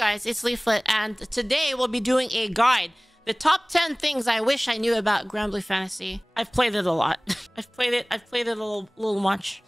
guys, it's Leaflit, and today we'll be doing a guide. The top 10 things I wish I knew about Granblue Fantasy. I've played it a lot. I've played it, I've played it a little, little much.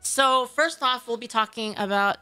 So first off, we'll be talking about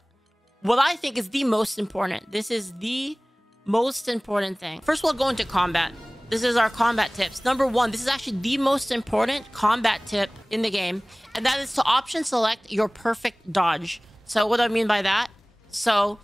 what I think is the most important. This is the most important thing. First, we'll go into combat. This is our combat tips. Number one, this is actually the most important combat tip in the game, and that is to option select your perfect dodge. So what do I mean by that? So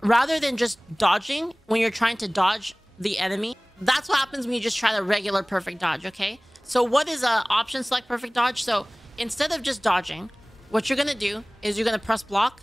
rather than just dodging when you're trying to dodge the enemy, that's what happens when you just try the regular perfect dodge, okay? So what is a option select perfect dodge? So instead of just dodging, what you're gonna do is you're gonna press block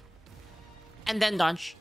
and then dodge.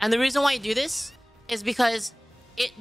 And the reason why you do this is because it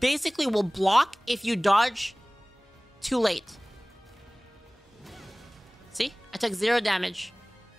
basically will block if you dodge too late. See? I took zero damage,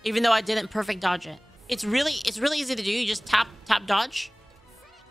even though I didn't perfect dodge it. It's really it's really easy to do. You just tap tap dodge.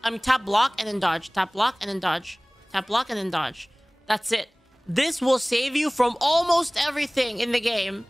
I mean tap block and then dodge. Tap block and then dodge. Tap block and then dodge. That's it. This will save you from almost everything in the game.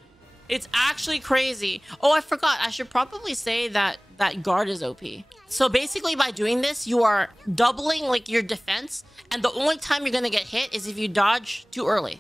It's actually crazy. Oh, I forgot. I should probably say that that guard is OP. So basically by doing this, you are doubling like your defense. And the only time you're going to get hit is if you dodge too early.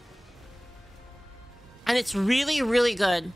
And it's really, really good.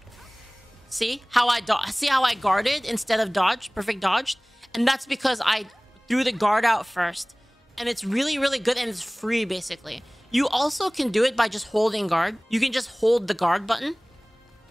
See how I see how I guarded instead of dodge, perfect dodged, and that's because I threw the guard out first. And it's really, really good and it's free basically. You also can do it by just holding guard. You can just hold the guard button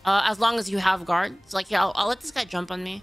uh, as long as you have guard. It's like, yeah, I'll, I'll let this guy jump on me.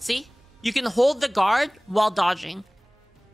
See? You can hold the guard while dodging.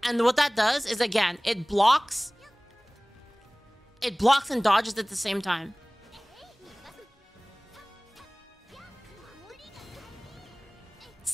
And what that does is, again, it blocks... It blocks and dodges at the same time.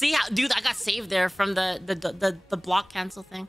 See how, dude, I got saved there from the, the, the, the, the block cancel thing.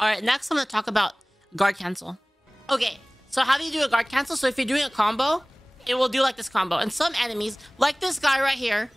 All right, next I'm to talk about guard cancel. Okay, so how do you do a guard cancel? So if you're doing a combo, it will do like this combo. And some enemies, like this guy right here,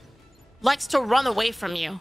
likes to run away from you.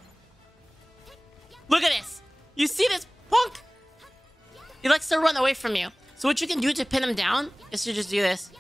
Look at this. You see this punk? He likes to run away from you. So what you can do to pin him down is to just do this.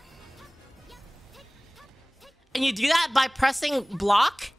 And you do that by pressing block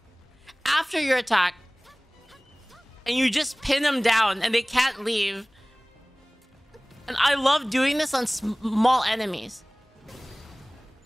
after your attack. And you just pin them down and they can't leave. And I love doing this on small enemies.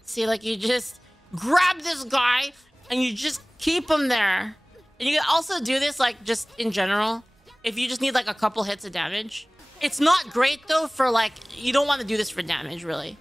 See, like you just grab this guy and you just keep him there. And you can also do this like just in general. If you just need like a couple hits of damage. It's not great though for like, you don't want to do this for damage really.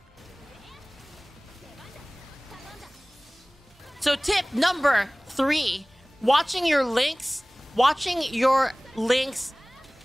So tip number three watching your links, watching your links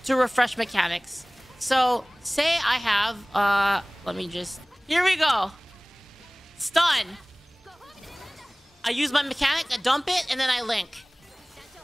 to refresh mechanics. So say I have, uh, let me just, here we go. Stun. I use my mechanic, I dump it, and then I link.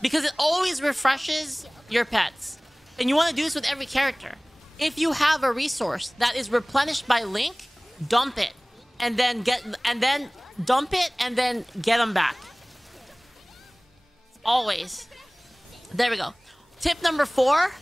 Because it always refreshes your pets. And you want to do this with every character. If you have a resource that is replenished by link, dump it. And then get, and then dump it and then get them back. Always. There we go. Tip number four.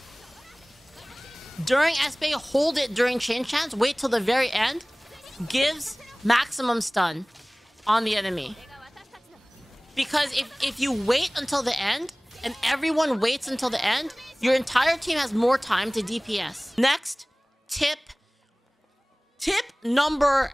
During SBA, hold it during chain chance. Wait till the very end. Gives maximum stun on the enemy. Because if, if you wait until the end, and everyone waits until the end, your entire team has more time to DPS. Next, tip. Tip number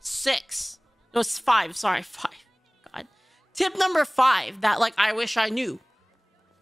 six. No, it's five. Sorry, five. God. Tip number five that like I wish I knew.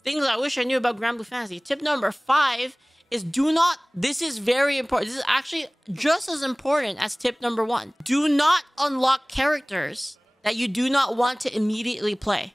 Things I wish I knew about Granblue Fantasy. Tip number five is do not, this is very important. This is actually just as important as tip number one. Do not unlock characters that you do not want to immediately play.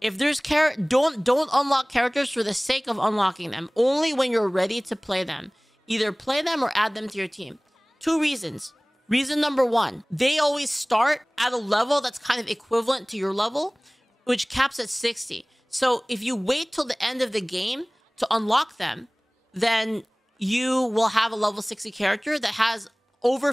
If there's char don't don't unlock characters for the sake of unlocking them. Only when you're ready to play them. Either play them or add them to your team. Two reasons. Reason number one, they always start at a level that's kind of equivalent to your level, which caps at 60. So if you wait till the end of the game to unlock them, then you will have a level 60 character that has over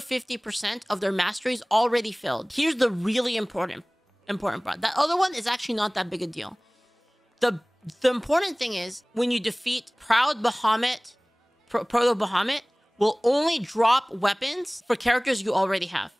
50% of their masteries already filled. Here's the really important important part. That other one is actually not that big a deal. The the important thing is when you defeat Proud Bahamut, Pro Proto Bahamut, will only drop weapons for characters you already have.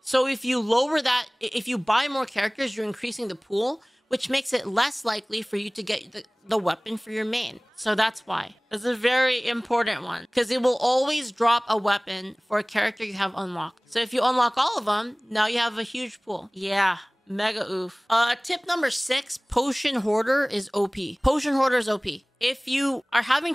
So if you lower that, if you buy more characters, you're increasing the pool, which makes it less likely for you to get the, the weapon for your main. So that's why. It's a very important one because it will always drop a weapon for a character you have unlocked. So if you unlock all of them, now you have a huge pool. Yeah, Mega oof. Uh, tip number six, Potion Hoarder is OP. Potion Hoarder is OP. If you are having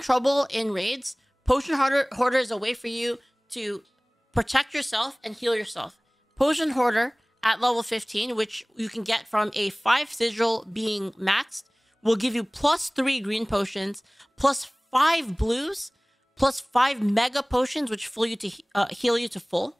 trouble in raids, Potion Hoarder, Hoarder is a way for you to protect yourself and heal yourself. Potion Hoarder at level 15, which you can get from a 5 sigil being maxed, will give you plus 3 green potions, plus 5 blues, plus 5 mega potions, which you to uh, heal you to full,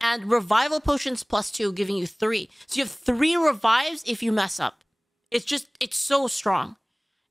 and revival potions plus 2, giving you 3. So you have 3 revives if you mess up. It's just, it's so strong.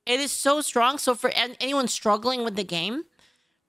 It is so strong. So for anyone struggling with the game,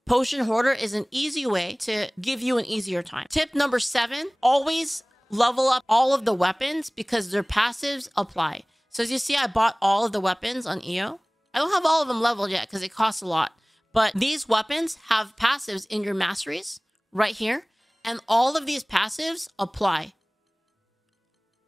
Potion Hoarder is an easy way to give you an easier time. Tip number seven, always level up all of the weapons because their passives apply. So as you see, I bought all of the weapons on EO. I don't have all of them leveled yet because it costs a lot. But these weapons have passives in your masteries right here. And all of these passives apply.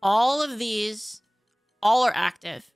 All of these, all are active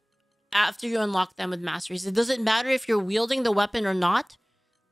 after you unlock them with masteries. It doesn't matter if you're wielding the weapon or not.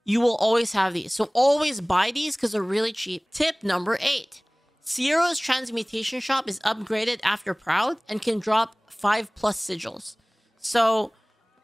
You will always have these. So always buy these because they're really cheap. Tip number eight. Siero's transmutation shop is upgraded after Proud and can drop 5 plus sigils. So,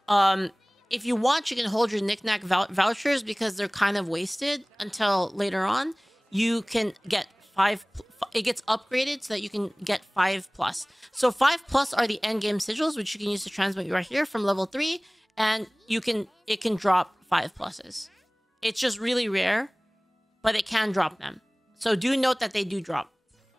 um, if you want, you can hold your knickknack vouchers because they're kind of wasted until later on. You can get 5... It gets upgraded so that you can get 5 plus. So 5 plus are the end game sigils, which you can use to transmute right here from level 3. And you can it can drop 5 pluses. It's just really rare, but it can drop them. So do note that they do drop.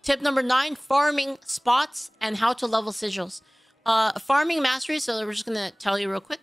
Tip number nine, farming spots and how to level sigils. Uh, farming masteries, so we're just going to tell you real quick.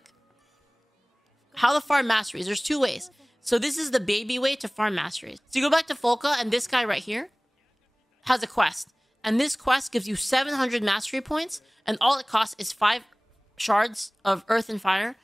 How to farm masteries. There's two ways. So this is the baby way to farm masteries. So you go back to Folca, and this guy right here has a quest. And this quest gives you 700 mastery points, and all it costs is five shards of earth and fire.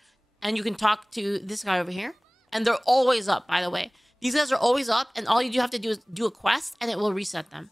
And you can talk to this guy over here. And they're always up, by the way. These guys are always up, and all you do have to do is do a quest, and it will reset them.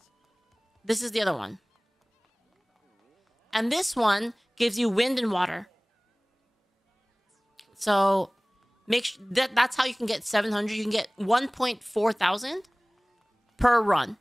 This is the other one. And this one gives you wind and water. So make sure that that's how you can get 700. You can get 1.4 thousand per run.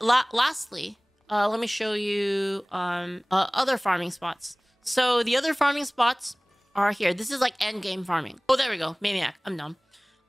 La lastly, uh, let me show you um, uh, other farming spots. So the other farming spots are here. This is like end game farming. Oh, there we go. Maniac. I'm dumb.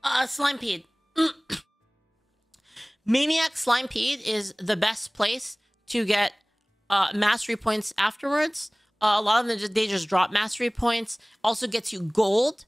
Uh, Slimepede. Maniac Slimepede is the best place to get uh, mastery points afterwards. Uh, a lot of them just, they just drop mastery points. Also gets you gold.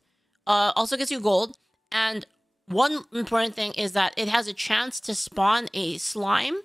Uh, also gets you gold. And one important thing is that it has a chance to spawn a slime,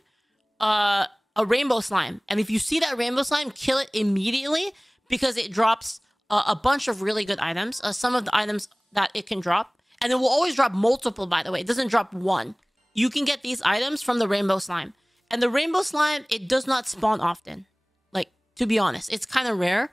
uh, a rainbow slime. And if you see that rainbow slime, kill it immediately because it drops uh, a bunch of really good items. Uh, some of the items that it can drop. And it will always drop multiple, by the way. It doesn't drop one. You can get these items from the rainbow slime. And the rainbow slime, it does not spawn often. Like, to be honest, it's kind of rare.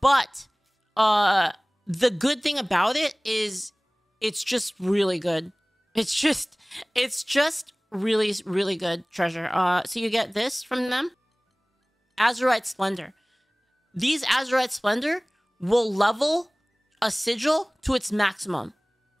But uh the good thing about it is it's just really good. It's just it's just really really good treasure. Uh so you get this from them. Azurite Splendor. These Azurite Splendor will level a sigil to its maximum.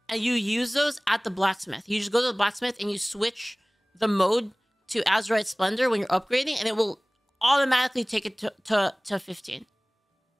And you use those at the blacksmith. You just go to the blacksmith and you switch the mode to Azurite Splendor when you're upgrading, and it will automatically take it to, to, to 15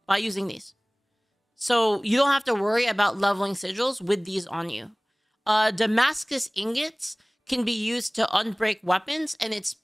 by using these. So you don't have to worry about leveling sigils with these on you. Uh, Damascus ingots can be used to unbreak weapons, and it's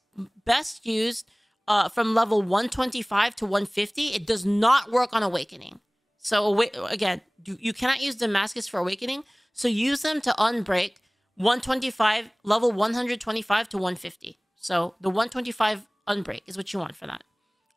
best used uh, from level 125 to 150. It does not work on Awakening. So again, you, cannot use Damascus for Awakening. So use them to unbreak 125, level 125 to 150. So the 125 unbreak is what you want for that.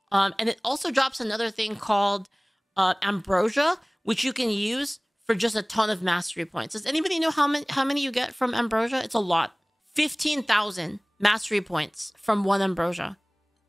Um, and it also drops another thing called uh, Ambrosia, which you can use for just a ton of mastery points. Does anybody know how many how many you get from Ambrosia? It's a lot. 15,000 mastery points from one Ambrosia.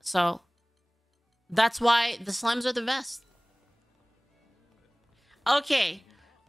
So that's why the slimes are the best. Okay.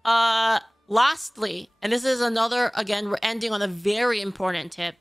Uh lastly, and this is another again, we're ending on a very important tip.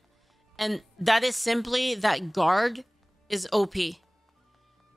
And that is simply that guard is OP.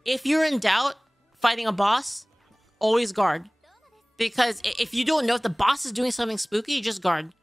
If you're in doubt fighting a boss, always guard. Because if you don't know if the boss is doing something spooky, just guard.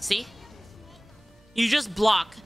See? You just block.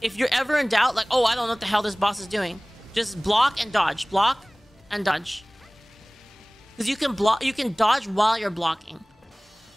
If you're ever in doubt, like, oh, I don't know what the hell this boss is doing, just block and dodge. Block and dodge. Because you can block, you can dodge while you're blocking.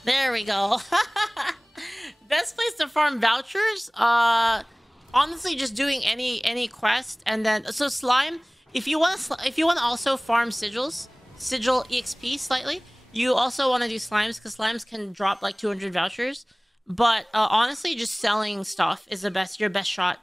There we go. Best place to farm vouchers? Uh, honestly, just doing any any quest and then so slime. If you want to, if you want to also farm sigils, sigil exp slightly, you also want to do slimes because slimes can drop like 200 vouchers. But uh, honestly, just selling stuff is the best your best shot.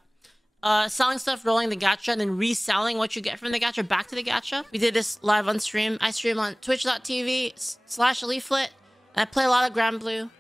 Uh, selling stuff, rolling the gacha, and then reselling what you get from the gacha back to the gacha. We did this live on stream. I stream on twitch.tv slash leaflit. And I play a lot of Granblue.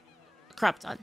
Corrupton.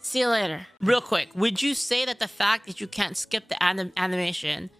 See you later. Real quick, would you say that the fact that you can't skip the anim animation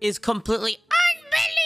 is completely unbelievable?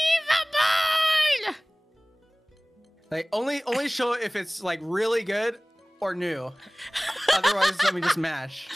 Like only only show if it's like really good or new. Otherwise, let me just mash.